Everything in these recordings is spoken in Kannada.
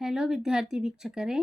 ಹೆಲೋ ವಿದ್ಯಾರ್ಥಿ ವೀಕ್ಷಕರೇ.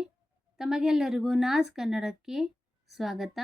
ತಮಗೆಲ್ಲರಿಗೂ ನಾಸ್ ಕನ್ನಡಕ್ಕೆ ಸ್ವಾಗತ.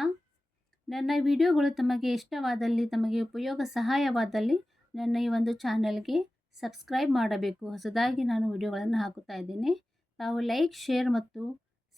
ನನ್ನ ವಿಡಿಯೋಗಳು ತಮಗೆ ಇಷ್ಟವಾದಲ್ಲಿ, ತಮಗೆ ಉಪಯೋಗ ಸಹಾಯವಾದಲ್ಲಿ ನನ್ನ ಈ ಒಂದು ಚಾನಲ್ಗೆ ಸಬ್ಸ್ಕ್ರೈಬ್ ಮಾಡಬೇಕು. ಹೊಸದಾಗಿ ನಾನು ವಿಡಿಯೋಗಳನ್ನು ಹಾಕುತ್ತಾ ಇದ್ದೇನೆ. ತಾವು ಲೈಕ್, ಶೇರ್ ಮತ್ತು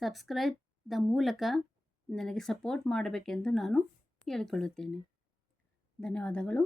ಸಬ್ಸ್ಕ್ರೈಬ್ ದ ಮೂಲಕ ನನಗೆ ಸಪೋರ್ಟ್ ಮಾಡಬೇಕೆಂದು ನಾನು ಕೇಳಿಕೊಳ್ಳುತ್ತೇನೆ. ಧನ್ಯವಾದಗಳು.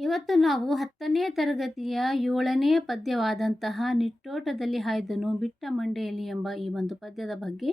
ಇವತ್ತು ನಾವು ಹತ್ತನೇ ತರಗತಿಯ ಏಳನೇ ಪದ್ಯವಾದಂತಹ ನಿಟ್ಟೋಟದಲ್ಲಿ ಹಾಯ್ದನು ಬಿಟ್ಟ ಮಂಡೆಯಲ್ಲಿ ಎಂಬ ಈ ಒಂದು ಪದ್ಯದ ಬಗ್ಗೆ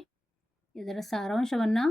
ಇದರ ಸಾರಾಂಶವನ್ನು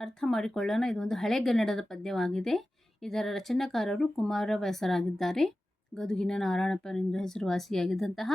ಅರ್ಥ ಮಾಡಿಕೊಳ್ಳೋಣ. ಇದೊಂದು ಹಳೆಗನ್ನಡದ ಪದ್ಯವಾಗಿದೆ. ಇದರ ರಚನಾಕಾರರು ಕುಮಾರವ್ಯಾಸರಾಗಿದ್ದಾರೆ. ಗದುಗಿನ ನಾರಾಯಣಪ್ಪನೆಂದು ಹೆಸರುವಾಸಿಯಾಗಿದ್ದಂತಹ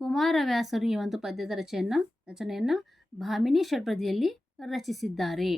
ಕುಮಾರವ್ಯಾಸರು ಈ ಒಂದು ಪದ್ಯದ ರಚನೆಯನ್ನು ರಚನೆಯನ್ನು ಭಾಮಿನಿ ಷಡ್ಪದಿಯಲ್ಲಿ ರಚಿಸಿದ್ದಾರೆ.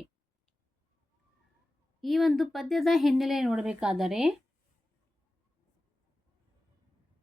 ಈ ಒಂದು ಪದ್ಯದ ಹಿನ್ನೆಲೆ ನೋಡಬೇಕಾದರೆ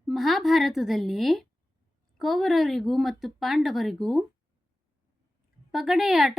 ಮಹಾಭಾರತದಲ್ಲಿ ಕೌರವರಿಗೂ ಮತ್ತು ಪಾಂಡವರಿಗೂ ಪಗಡೆಯಾಟ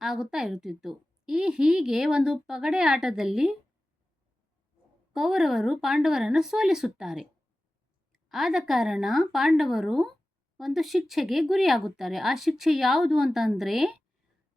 ಆಗುತ್ತಾ ಇರುತ್ತಿತ್ತು. ಈ ಹೀಗೆ ಒಂದು ಪಗಡೆ ಆಟದಲ್ಲಿ ಕೌರವರು ಪಾಂಡವರನ್ನು ಸೋಲಿಸುತ್ತಾರೆ. ಆದ ಕಾರಣ ಪಾಂಡವರು ಒಂದು ಶಿಕ್ಷೆಗೆ ಗುರಿಯಾಗುತ್ತಾರೆ. ಆ ಶಿಕ್ಷೆ ಯಾವುದು ಅಂತಂದರೆ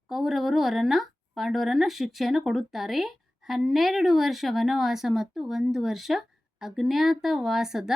ಕೌರವರು ಅವರನ್ನು, ಪಾಂಡವರನ್ನು ಶಿಕ್ಷೆಯನ್ನು ಕೊಡುತ್ತಾರೆ. ಹನ್ನೆರಡು ವರ್ಷ ವನವಾಸ ಮತ್ತು ಒಂದು ವರ್ಷ ಅಜ್ಞಾತವಾಸದ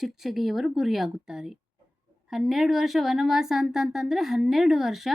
ಶಿಕ್ಷೆಗೆ ಇವರು ಗುರಿಯಾಗುತ್ತಾರೆ. ಹನ್ನೆರಡು ವರ್ಷ ವನವಾಸ ಅಂತಂತಂದರೆ ಹನ್ನೆರಡು ವರ್ಷ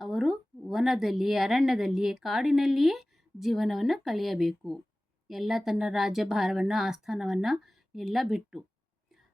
ಅವರು ವನದಲ್ಲಿ ಅರಣ್ಯದಲ್ಲಿಯೇ, ಕಾಡಿನಲ್ಲಿಯೇ ಜೀವನವನ್ನು ಕಳೆಯಬೇಕು. ಎಲ್ಲ ತನ್ನ ರಾಜ್ಯಭಾರವನ್ನು, ಆಸ್ಥಾನವನ್ನು ಎಲ್ಲ ಬಿಟ್ಟು.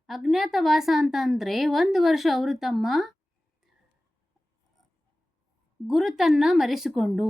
ಅಜ್ಞಾತವಾಸ ಅಂತಂದರೆ ಒಂದು ವರ್ಷ ಅವರು ತಮ್ಮ ಗುರುತನ್ನು ಮರೆಸಿಕೊಂಡು,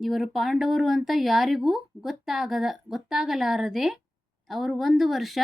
ಇವರು ಪಾಂಡವರು ಅಂತ ಯಾರಿಗೂ ಗೊತ್ತಾಗದ, ಗೊತ್ತಾಗಲಾರದೆ ಅವರು ಒಂದು ವರ್ಷ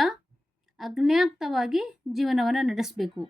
ಅಜ್ಞಾತವಾಗಿ ಜೀವನವನ್ನು ನಡೆಸಬೇಕು.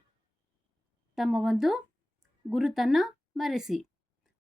ತಮ್ಮ ಒಂದು ಗುರುತನ್ನು ಮರೆಸಿ.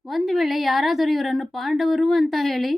ಒಂದು ವೇಳೆ ಯಾರಾದರೂ ಇವರನ್ನು ಪಾಂಡವರು ಅಂತ ಹೇಳಿ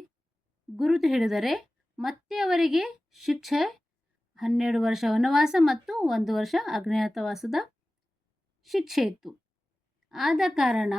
ಗುರುತು ಹಿಡಿದರೆ ಮತ್ತೆ ಅವರಿಗೆ ಶಿಕ್ಷೆ, ಹನ್ನೆರಡು ವರ್ಷ ವನವಾಸ ಮತ್ತು ಒಂದು ವರ್ಷ ಅಜ್ಞಾತವಾಸದ ಶಿಕ್ಷೆ ಇತ್ತು. ಆದ ಕಾರಣ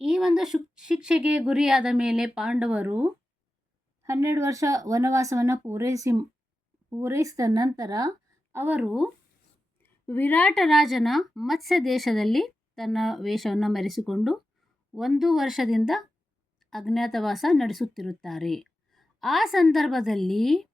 ಈ ಒಂದು ಶಿಕ್ಷೆಗೆ ಗುರಿಯಾದ ಮೇಲೆ ಪಾಂಡವರು ಹನ್ನೆರಡು ವರ್ಷ ವನವಾಸವನ್ನು ಪೂರೈಸಿ ಪೂರೈಸಿದ ನಂತರ ಅವರು ವಿರಾಟ ರಾಜನ ಮತ್ಸ್ಯ ದೇಶದಲ್ಲಿ ತನ್ನ ವೇಷವನ್ನು ಮರೆಸಿಕೊಂಡು ಒಂದು ವರ್ಷದಿಂದ ಅಜ್ಞಾತವಾಸ ನಡೆಸುತ್ತಿರುತ್ತಾರೆ. ಆ ಸಂದರ್ಭದಲ್ಲಿ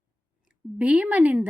ಭೀಮನಿಂದ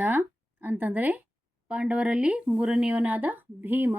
ಅಂತಂದರೆ ಪಾಂಡವರಲ್ಲಿ ಮೂರನೆಯವನಾದ ಭೀಮ,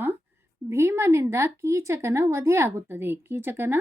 ಭೀಮನಿಂದ ಕೀಚಕನ ವಧೆ ಆಗುತ್ತದೆ ಕೀಚಕನ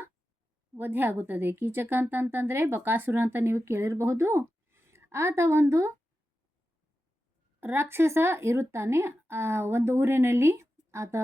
ವಧೆ ಆಗುತ್ತದೆ ಕೀಚಕ ಅಂತಂತಂದರೆ ಬಕಾಸುರ ಅಂತ ನೀವು ಕೇಳಿರಬಹುದು. ಆತ ಒಂದು ರಾಕ್ಷಸ ಇರುತ್ತಾನೆ. ಒಂದು ಊರಿನಲ್ಲಿ ಆತ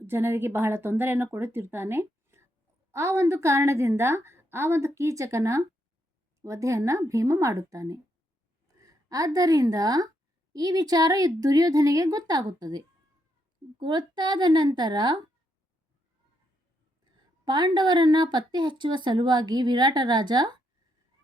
ಜನರಿಗೆ ಬಹಳ ತೊಂದರೆಯನ್ನು ಕೊಡುತ್ತಿರ್ತಾನೆ. ಆ ಒಂದು ಕಾರಣದಿಂದ ಆ ಒಂದು ಕೀಚಕನ ವಧೆಯನ್ನು ಭೀಮ ಮಾಡುತ್ತಾನೆ. ಆದ್ದರಿಂದ ಈ ವಿಚಾರ ದುರ್ಯೋಧನಿಗೆ ಗೊತ್ತಾಗುತ್ತದೆ. ಗೊತ್ತಾದ ನಂತರ ಪಾಂಡವರನ್ನು ಪತ್ತೆ ಹಚ್ಚುವ ಸಲುವಾಗಿ ವಿರಾಟ ರಾಜ,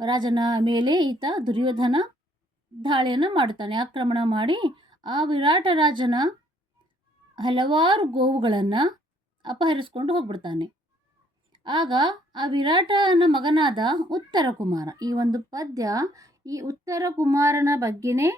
ರಾಜನ ಮೇಲೆ ಈತ ದುರ್ಯೋಧನ ದಾಳಿಯನ್ನು ಮಾಡುತ್ತಾನೆ. ಆಕ್ರಮಣ ಮಾಡಿ ಆ ವಿರಾಟ ರಾಜನ ಹಲವಾರು ಗೋವುಗಳನ್ನು ಅಪಹರಿಸ್ಕೊಂಡು ಹೋಗ್ಬಿಡ್ತಾನೆ. ಆಗ ಆ ವಿರಾಟನ ಮಗನಾದ ಉತ್ತರ ಕುಮಾರ, ಈ ಒಂದು ಪದ್ಯ ಈ ಉತ್ತರ ಕುಮಾರನ ಬಗ್ಗೆನೇ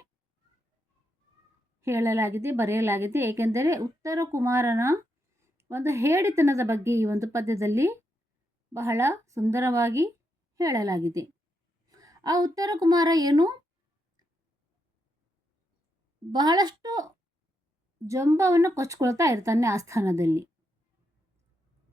ಹೇಳಲಾಗಿದೆ, ಬರೆಯಲಾಗಿದೆ. ಏಕೆಂದರೆ ಉತ್ತರ ಕುಮಾರನ ಒಂದು ಹೇಡಿತನದ ಬಗ್ಗೆ ಈ ಒಂದು ಪದ್ಯದಲ್ಲಿ ಬಹಳ ಸುಂದರವಾಗಿ ಹೇಳಲಾಗಿದೆ. ಆ ಉತ್ತರ ಕುಮಾರ ಏನು ಬಹಳಷ್ಟು ಜಂಬವನ್ನು ಕೊಚ್ಕೊಳ್ತಾ ಇರ್ತಾನೆ ಆ ಸ್ಥಾನದಲ್ಲಿ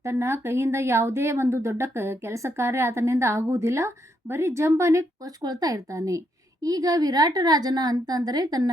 ತನ್ನ ಕೈಯಿಂದ ಯಾವುದೇ ಒಂದು ದೊಡ್ಡ ಕೆಲಸ ಕಾರ್ಯ ಆತನಿಂದ ಆಗುವುದಿಲ್ಲ, ಬರೀ ಜಂಬನೇ ಕೊಚ್ಕೊಳ್ತಾ ಇರ್ತಾನೆ. ಈಗ ವಿರಾಟ ರಾಜನ ಅಂತಂದರೆ ತನ್ನ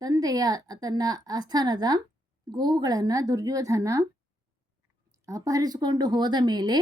ತಂದೆಯ, ತನ್ನ ಆಸ್ಥಾನದ ಗೋವುಗಳನ್ನು, ದುರ್ಯೋಧನ ಅಪಹರಿಸಿಕೊಂಡು ಹೋದ ಮೇಲೆ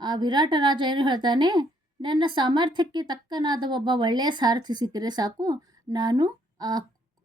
ಆ ವಿರಾಟ ರಾಜ ಏನು ಹೇಳ್ತಾನೆ, ನನ್ನ ಸಾಮರ್ಥ್ಯಕ್ಕೆ ತಕ್ಕನಾದ ಒಬ್ಬ ಒಳ್ಳೆಯ ಸಾರಥಿ ಸಿಕ್ಕರೆ ಸಾಕು, ನಾನು ಆ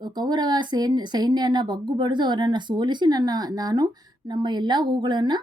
ಕೌರವ ಸೈನ್ಯ ಸೈನ್ಯನ ಬಗ್ಗು ಬಡಿದು ಅವರನ್ನು ಸೋಲಿಸಿ ನನ್ನ, ನಾನು ನಮ್ಮ ಎಲ್ಲ ಹೂಗಳನ್ನು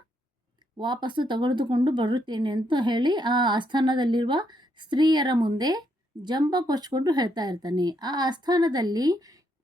ವಾಪಸ್ಸು ತೆಗೆದುಕೊಂಡು ಬರುತ್ತೇನೆ ಅಂತ ಹೇಳಿ ಆ ಆಸ್ಥಾನದಲ್ಲಿರುವ ಸ್ತ್ರೀಯರ ಮುಂದೆ ಜಂಬ ಕೊಚ್ಕೊಂಡು ಹೇಳ್ತಾ ಇರ್ತಾನೆ. ಆ ಆಸ್ಥಾನದಲ್ಲಿ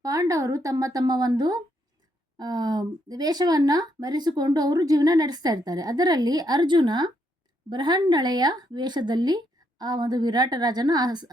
ಪಾಂಡವರು ತಮ್ಮ ತಮ್ಮ ಒಂದು ವೇಷವನ್ನು ಮರೆಸಿಕೊಂಡು ಅವರು ಜೀವನ ನಡೆಸ್ತಾ ಇರ್ತಾರೆ. ಅದರಲ್ಲಿ ಅರ್ಜುನ ಬೃಹನ್ನಳೆಯ ವೇಷದಲ್ಲಿ ಆ ಒಂದು ವಿರಾಟ ರಾಜನ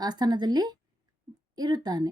ಆಸ್ಥಾನದಲ್ಲಿ ಇರುತ್ತಾನೆ.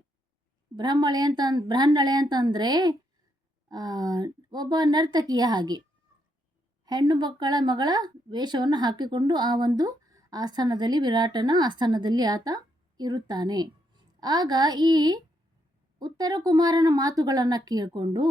ಬ್ರಹ್ಮಳೆ ಅಂತ ಬ್ರಹ್ಮಳೆ ಅಂತಂದರೆ ಒಬ್ಬ ನರ್ತಕಿಯ ಹಾಗೆ. ಹೆಣ್ಣು ಮಕ್ಕಳ ಮಗಳ ವೇಷವನ್ನು ಹಾಕಿಕೊಂಡು ಆ ಒಂದು ಆಸ್ಥಾನದಲ್ಲಿ ವಿರಾಟನ ಆಸ್ಥಾನದಲ್ಲಿ ಆತ ಇರುತ್ತಾನೆ. ಆಗ ಈ ಉತ್ತರ ಕುಮಾರನ ಮಾತುಗಳನ್ನು ಕೇಳಿಕೊಂಡು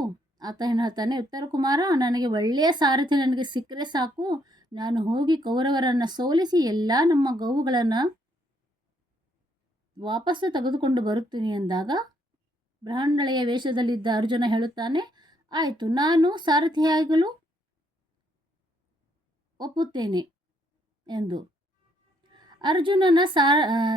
ಆತ ಏನು ಹೇಳ್ತಾನೆ, ಉತ್ತರ ಕುಮಾರ, ನನಗೆ ಒಳ್ಳೆಯ ಸಾರಥಿ ನನಗೆ ಸಿಕ್ಕರೆ ಸಾಕು. ನಾನು ಹೋಗಿ ಕೌರವರನ್ನು ಸೋಲಿಸಿ ಎಲ್ಲ ನಮ್ಮ ಗೋವುಗಳನ್ನು ವಾಪಸ್ಸು ತೆಗೆದುಕೊಂಡು ಬರುತ್ತೀನಿ ಎಂದಾಗ ಬ್ರಾಹ್ಮಣಳೆಯ ವೇಷದಲ್ಲಿದ್ದ ಅರ್ಜುನ ಹೇಳುತ್ತಾನೆ, ಆಯಿತು, ನಾನು ಸಾರಥಿಯಾಗಲು ಒಪ್ಪುತ್ತೇನೆ ಎಂದು. ಅರ್ಜುನನ ಸಾರ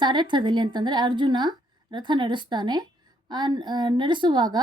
ಸಾರಥ್ಯದಲ್ಲಿ ಅಂತಂದರೆ ಅರ್ಜುನ ರಥ ನಡೆಸ್ತಾನೆ. ನಡೆಸುವಾಗ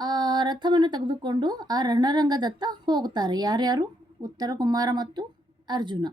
ಆ ರಥವನ್ನು ತೆಗೆದುಕೊಂಡು ಆ ರಣರಂಗದತ್ತ ಹೋಗುತ್ತಾರೆ. ಯಾರ್ಯಾರು? ಉತ್ತರ ಕುಮಾರ ಮತ್ತು ಅರ್ಜುನ.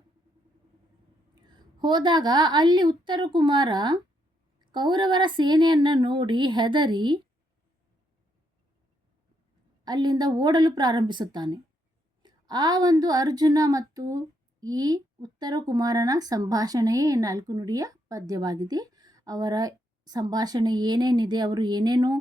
ಹೋದಾಗ ಅಲ್ಲಿ ಉತ್ತರ ಕುಮಾರ ಕೌರವರ ಸೇನೆಯನ್ನು ನೋಡಿ ಹೆದರಿ ಅಲ್ಲಿಂದ ಓಡಲು ಪ್ರಾರಂಭಿಸುತ್ತಾನೆ. ಆ ಒಂದು ಅರ್ಜುನ ಮತ್ತು ಈ ಉತ್ತರ ಕುಮಾರನ ಸಂಭಾಷಣೆಯೇ ನಾಲ್ಕು ನುಡಿಯ ಪದ್ಯವಾಗಿದೆ. ಅವರ ಸಂಭಾಷಣೆ ಏನೇನಿದೆ, ಅವರು ಏನೇನು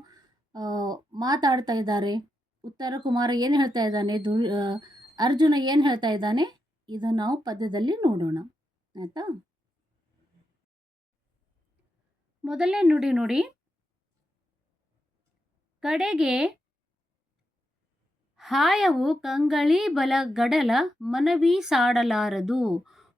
ಮಾತಾಡ್ತಾ ಇದ್ದಾರೆ, ಉತ್ತರ ಕುಮಾರ ಏನು ಹೇಳ್ತಾ ಇದ್ದಾನೆ, ದು ಅರ್ಜುನ ಏನು ಹೇಳ್ತಾ ಇದ್ದಾನೆ, ಇದು ನಾವು ಪದ್ಯದಲ್ಲಿ ನೋಡೋಣ. ಆಯಿತಾ? ಮೊದಲನೇ ನುಡಿ ನೋಡಿ. ಕಡೆಗೆ ಹಾಯವು ಕಂಗಳಿ ಬಲ ಗಡಲ ಮನವಿ ಸಾಡಲಾರದು.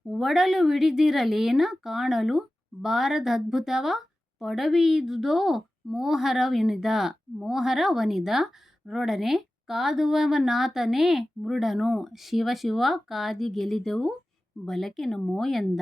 ಒಡಲು ಹಿಡಿದಿರಲೇನ ಕಾಣಲು ಬಾರದದ್ಭುತವ ಪೊಡವಿದುದೋ ಮೋಹರವಿನಿದ, ಮೋಹರವನಿದ. ರೊಡನೆ ಕಾದುವವನಾತನೇ ಮೃಡನು. ಶಿವ ಶಿವ ಕಾದಿ ಗೆಲಿದೆವು ಬಲಕೆ ನಮೋ ಎಂದ.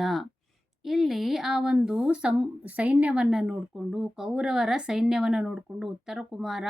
ಇಲ್ಲಿ ಆ ಒಂದು ಸಂ ಸೈನ್ಯವನ್ನು ನೋಡಿಕೊಂಡು, ಕೌರವರ ಸೈನ್ಯವನ್ನು ನೋಡಿಕೊಂಡು ಉತ್ತರ ಕುಮಾರ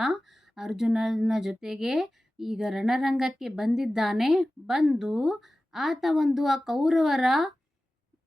ಅರ್ಜುನನ ಜೊತೆಗೆ ಈಗ ರಣರಂಗಕ್ಕೆ ಬಂದಿದ್ದಾನೆ. ಬಂದು ಆತ ಒಂದು ಆ ಕೌರವರ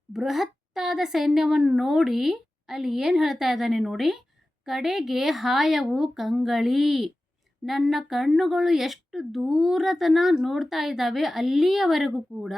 ಬೃಹತ್ತಾದ ಸೈನ್ಯವನ್ನು ನೋಡಿ, ಅಲ್ಲಿ ಏನು ಹೇಳ್ತಾ ಇದ್ದಾನೆ ನೋಡಿ, ಕಡೆಗೆ ಹಾಯವು ಕಂಗಳಿ. ನನ್ನ ಕಣ್ಣುಗಳು ಎಷ್ಟು ದೂರತನ ನೋಡ್ತಾ ಇದ್ದಾವೆ, ಅಲ್ಲಿಯವರೆಗೂ ಕೂಡ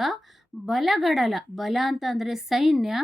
ಬಲಗಡಲ, ಬಲ ಅಂತಂದರೆ ಸೈನ್ಯ,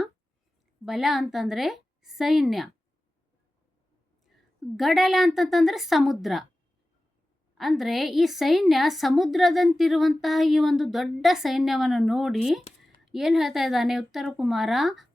ಬಲ ಅಂತಂದರೆ ಸೈನ್ಯ. ಗಡಲ ಅಂತಂತಂದರೆ ಸಮುದ್ರ. ಅಂದರೆ ಈ ಸೈನ್ಯ ಸಮುದ್ರದಂತಿರುವಂತಹ ಈ ಒಂದು ದೊಡ್ಡ ಸೈನ್ಯವನ್ನು ನೋಡಿ ಏನು ಹೇಳ್ತಾ ಇದ್ದಾನೆ ಉತ್ತರ ಕುಮಾರ?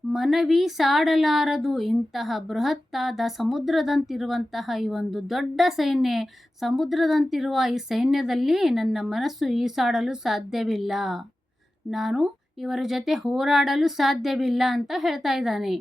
ಮನವಿ ಸಾಡಲಾರದು ಇಂತಹ ಬೃಹತ್ತಾದ ಸಮುದ್ರದಂತಿರುವಂತಹ ಈ ಒಂದು ದೊಡ್ಡ ಸೈನ್ಯ. ಸಮುದ್ರದಂತಿರುವ ಈ ಸೈನ್ಯದಲ್ಲಿ ನನ್ನ ಮನಸ್ಸು ಈಸಾಡಲು ಸಾಧ್ಯವಿಲ್ಲ. ನಾನು ಇವರ ಜೊತೆ ಹೋರಾಡಲು ಸಾಧ್ಯವಿಲ್ಲ ಅಂತ ಹೇಳ್ತಾ ಇದ್ದಾನೆ.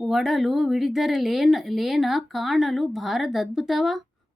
ಒಡಲು, ವಿಡಿದರೆ ಲೇನ ಲೇನ ಕಾಣಲು ಭಾರದ ಅದ್ಭುತವ?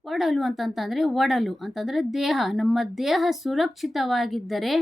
ಒಡಲು ಅಂತಂತಂದರೆ ಒಡಲು ಅಂತಂದರೆ ದೇಹ. ನಮ್ಮ ದೇಹ ಸುರಕ್ಷಿತವಾಗಿದ್ದರೆ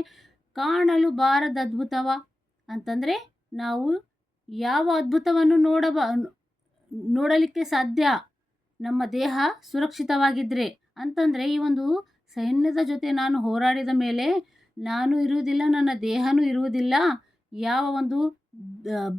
ಕಾಣಲು ಬಾರದ ಅದ್ಭುತವ ಅಂತಂದರೆ ನಾವು ಯಾವ ಅದ್ಭುತವನ್ನು ನೋಡಬ, ನೋಡಲಿಕ್ಕೆ ಸಾಧ್ಯ? ನಮ್ಮ ದೇಹ ಸುರಕ್ಷಿತವಾಗಿದ್ದರೆ ಅಂತಂದರೆ ಈ ಒಂದು ಸೈನ್ಯದ ಜೊತೆ ನಾನು ಹೋರಾಡಿದ ಮೇಲೆ ನಾನು ಇರುವುದಿಲ್ಲ, ನನ್ನ ದೇಹನೂ ಇರುವುದಿಲ್ಲ. ಯಾವ ಒಂದು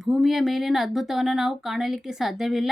ಭೂಮಿಯ ಮೇಲಿನ ಅದ್ಭುತವನ್ನು ನಾವು ಕಾಣಲಿಕ್ಕೆ ಸಾಧ್ಯವಿಲ್ಲ.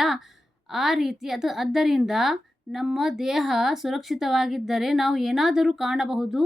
ಆ ರೀತಿ ಅದು, ಆದ್ದರಿಂದ ನಮ್ಮ ದೇಹ ಸುರಕ್ಷಿತವಾಗಿದ್ದರೆ ನಾವು ಏನಾದರೂ ಕಾಣಬಹುದು?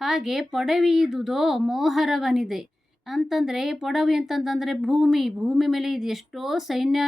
ಹಾಗೆ ಪೊಡವಿಯಿದುದೋ ಮೋಹರವನಿದೆ. ಅಂತಂದರೆ ಪೊಡವಿ ಅಂತಂತಂದರೆ ಭೂಮಿ. ಭೂಮಿ ಮೇಲೆ ಇದು ಎಷ್ಟೋ ಸೈನ್ಯ,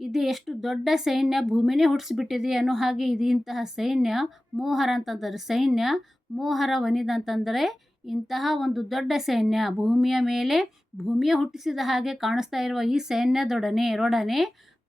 ಇದು ಎಷ್ಟು ದೊಡ್ಡ ಸೈನ್ಯ, ಭೂಮಿನೇ ಹುಟ್ಟಿಸಿಬಿಟ್ಟಿದೆ ಅನ್ನೋ ಹಾಗೆ ಇದು ಇಂತಹ ಸೈನ್ಯ, ಮೋಹರ ಅಂತಂದರೆ ಸೈನ್ಯ ಮೋಹರ ವನಿದಂತಂದರೆ ಇಂತಹ ಒಂದು ದೊಡ್ಡ ಸೈನ್ಯ. ಭೂಮಿಯ ಮೇಲೆ ಭೂಮಿಯ ಹುಟ್ಟಿಸಿದ ಹಾಗೆ ಕಾಣಿಸ್ತಾ ಇರುವ ಈ ಸೈನ್ಯದೊಡನೆ, ಎರೊಡನೆ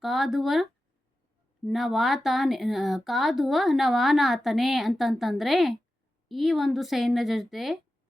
ಕಾದುವ ನವಾತಾನೆ ಕಾದುವ ನವಾನಾತನೆ ಅಂತಂತಂದರೆ ಈ ಒಂದು ಸೈನ್ಯ ಜೊತೆ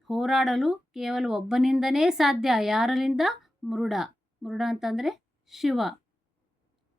ಹೋರಾಡಲು ಕೇವಲ ಒಬ್ಬನಿಂದನೇ ಸಾಧ್ಯ ಯಾರಲಿಂದ ಮುರುಡ ಮುರುಡ ಅಂತಂದರೆ ಶಿವ.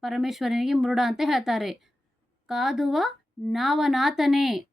ಪರಮೇಶ್ವರನಿಗೆ ಮುರುಡ ಅಂತ ಹೇಳ್ತಾರೆ. ಕಾದುವ ನಾವನಾಥನೇ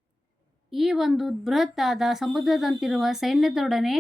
ಈ ಒಂದು ಬೃಹತ್ತಾದ ಸಮುದ್ರದಂತಿರುವ ಸೈನ್ಯದೊಡನೆ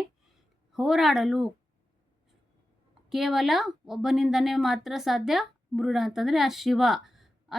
ಹೋರಾಡಲು ಕೇವಲ ಒಬ್ಬನಿಂದನೇ ಮಾತ್ರ ಸಾಧ್ಯ ಮುರುಡ ಅಂತಂದರೆ ಆ ಶಿವ.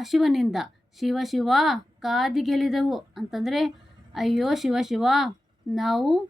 ಶಿವನಿಂದ. ಶಿವ ಶಿವ ಕಾದಿ ಗೆಲಿದೆವು ಅಂತಂದರೆ, ಅಯ್ಯೋ, ಶಿವ ಶಿವ, ನಾವು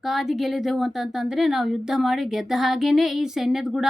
ಕಾದಿ ಗೆಲ್ಲಿದೆವು ಅಂತಂತಂದರೆ ನಾವು ಯುದ್ಧ ಮಾಡಿ ಗೆದ್ದ ಹಾಗೇ ಈ ಸೈನ್ಯದ ಗುಡ.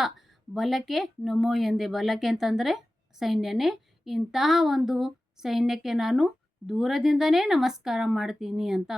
ಬಲಕ್ಕೆ ನಮೋ ಎಂದೆ. ಬಲಕ್ಕೆ ಅಂತಂದರೆ ಸೈನ್ಯನೇ. ಇಂತಹ ಒಂದು ಸೈನ್ಯಕ್ಕೆ ನಾನು ದೂರದಿಂದನೇ ನಮಸ್ಕಾರ ಮಾಡ್ತೀನಿ ಅಂತ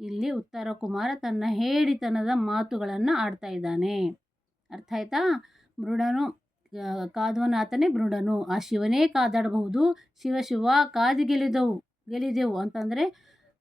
ಇಲ್ಲಿ ಉತ್ತರ ಕುಮಾರ ತನ್ನ ಹೇಳಿತನದ ಮಾತುಗಳನ್ನು ಆಡ್ತಾ ಇದ್ದಾನೆ. ಅರ್ಥ ಆಯ್ತಾ? ಮೃಡನು ಕಾದುವನಾಥನೇ ಭೃಡನು ಆ ಶಿವನೇ ಕಾದಾಡಬಹುದು. ಶಿವ ಶಿವ ಕಾದು ಗೆಲಿದೆವು ಗೆಲಿದೆವು ಅಂತಂದರೆ,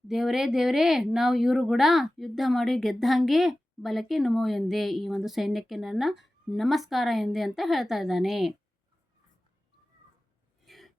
ದೇವರೇ ದೇವರೇ, ನಾವು ಇವರು ಕೂಡ ಯುದ್ಧ ಮಾಡಿ ಗೆದ್ದಂಗೆ ಬಲಕ್ಕೆ ನಮೋ ಎಂದೆ ಈ ಒಂದು ಸೈನ್ಯಕ್ಕೆ ನನ್ನ ನಮಸ್ಕಾರ ಎಂದೆ ಅಂತ ಹೇಳ್ತಾ ಇದ್ದಾನೆ.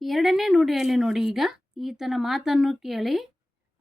ಎರಡನೇ ನುಡಿಯಲ್ಲಿ ನೋಡಿ ಈಗ ಈತನ ಮಾತನ್ನು ಕೇಳಿ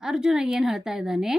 ಅರ್ಜುನ ಏನು ಹೇಳ್ತಾ ಇದ್ದಾನೆ?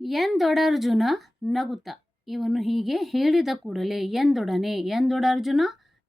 ಎಂದೊಡರ್ಜುನ ನಗುತ್ತ. ಇವನು ಹೀಗೆ ಹೇಳಿದ ಕೂಡಲೇ ಎಂದೊಡನೆ, ಎಂದೊಡ ಅರ್ಜುನ?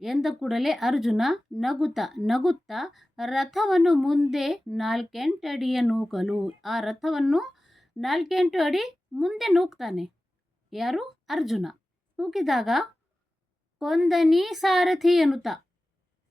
ಎಂದ ಕೂಡಲೇ ಅರ್ಜುನ ನಗುತ್ತ ನಗುತ್ತ ರಥವನ್ನು ಮುಂದೆ ನಾಲ್ಕೆಂಟು ಅಡಿಯ ನೂಕಲು. ಆ ರಥವನ್ನು ನಾಲ್ಕೆಂಟು ಅಡಿ ಮುಂದೆ ನೂಕ್ತಾನೆ. ಯಾರು? ಅರ್ಜುನ. ನೂಕಿದಾಗ, ಕೊಂದನಿ ಸಾರಥಿ ಎನ್ನುತ್ತ.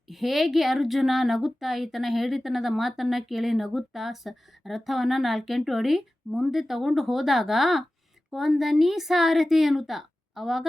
ಹೇಗೆ ಅರ್ಜುನ ನಗುತ್ತಾ? ಈತನ ಹೇಳಿತನದ ಮಾತನ್ನು ಕೇಳಿ ನಗುತ್ತಾ ಸ, ರಥವನ್ನು ನಾಲ್ಕೆಂಟು ಅಡಿ ಮುಂದೆ ತಗೊಂಡು ಹೋದಾಗ ಕೊಂದನಿ ಸಾರಥಿ ಎನ್ನುತ್ತ. ಅವಾಗ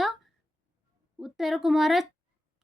ಉತ್ತರ ಕುಮಾರ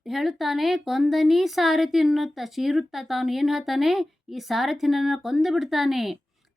ಹೇಳುತ್ತಾನೆ, ಕೊಂದನಿ ಸಾರಥಿ ಎನ್ನುತ್ತ, ಚೀರುತ್ತಾ ತಾನು ಏನು ಹೇಳ್ತಾನೆ, ಈ ಸಾರಥಿನನ್ನು ಕೊಂದು ಬಿಡ್ತಾನೆ.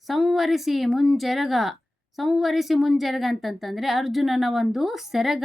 ಸಂವರಿಸಿ ಮುಂಜೆರಗ, ಸಂವರಿಸಿ ಮುಂಜರಗ ಅಂತಂತಂದರೆ ಅರ್ಜುನನ ಒಂದು ಸೆರಗ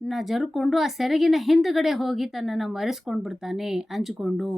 ನ ಜರುಕೊಂಡು ಆ ಸೆರಗಿನ ಹಿಂದುಗಡೆ ಹೋಗಿ ತನ್ನನ್ನು ಮರೆಸ್ಕೊಂಡು ಬಿಡ್ತಾನೆ ಹಂಚಿಕೊಂಡು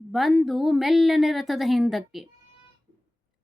ಬಂದು ಮೆಲ್ಲನೆ ರಥದ ಹಿಂದಕ್ಕೆ,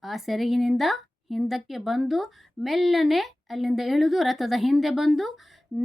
ಆ ಸೆರಗಿನಿಂದ ಹಿಂದಕ್ಕೆ ಬಂದು ಮೆಲ್ಲನೆ ಅಲ್ಲಿಂದ ಇಳಿದು ರಥದ ಹಿಂದೆ ಬಂದು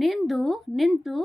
ನಿಂದು, ನಿಂತು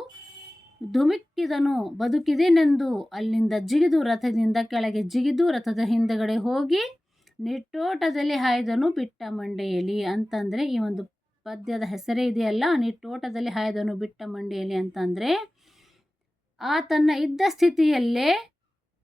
ಧುಮಿಕ್ಕಿದನು, ಬದುಕಿದೆನೆಂದು ಅಲ್ಲಿಂದ ಜಿಗಿದು ರಥದಿಂದ ಕೆಳಗೆ ಜಿಗಿದು ರಥದ ಹಿಂದೆಗಡೆ ಹೋಗಿ ನಿಟ್ಟೋಟದಲ್ಲಿ ಹಾಯ್ದನು ಬಿಟ್ಟ ಮಂಡೆಯಲ್ಲಿ ಅಂತಂದರೆ ಈ ಒಂದು ಪದ್ಯದ ಹೆಸರೇ ಇದೆಯಲ್ಲ, ನಿಟ್ಟೋಟದಲ್ಲಿ ಹಾಯ್ದನು ಬಿಟ್ಟ ಮಂಡೆಯಲ್ಲಿ ಅಂತಂದರೆ ತನ್ನ ಇದ್ದ ಸ್ಥಿತಿಯಲ್ಲೇ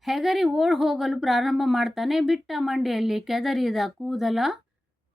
ಹೆಗರಿ ಓಡ್ ಹೋಗಲು ಪ್ರಾರಂಭ ಮಾಡ್ತಾನೆ ಬಿಟ್ಟ ಮಂಡೆಯಲ್ಲಿ ಕೆದರಿದ ಕೂದಲ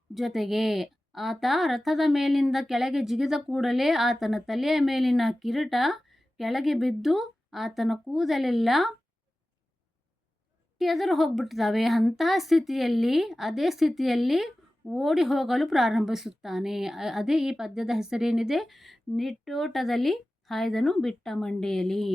ಜೊತೆಗೆ. ಆತ ರಥದ ಮೇಲಿಂದ ಕೆಳಗೆ ಜಿಗಿದ ಕೂಡಲೇ ಆತನ ತಲೆಯ ಮೇಲಿನ ಕಿರೀಟ ಕೆಳಗೆ ಬಿದ್ದು ಆತನ ಕೂದಲೆಲ್ಲ ಎದುರು ಹೋಗ್ಬಿಡ್ತವೆ ಅಂತಹ ಸ್ಥಿತಿಯಲ್ಲಿ, ಅದೇ ಸ್ಥಿತಿಯಲ್ಲಿ ಓಡಿ ಹೋಗಲು ಪ್ರಾರಂಭಿಸುತ್ತಾನೆ. ಅದೇ ಈ ಪದ್ಯದ ಹೆಸರೇನಿದೆ? ನಿಟ್ಟೋಟದಲ್ಲಿ ಹಾಯ್ದನು ಬಿಟ್ಟ ಮಂಡೆಯಲ್ಲಿ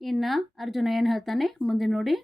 ಇನ್ನು ಅರ್ಜುನ ಏನು ಹೇಳ್ತಾನೆ? ಮುಂದೆ ನೋಡಿ.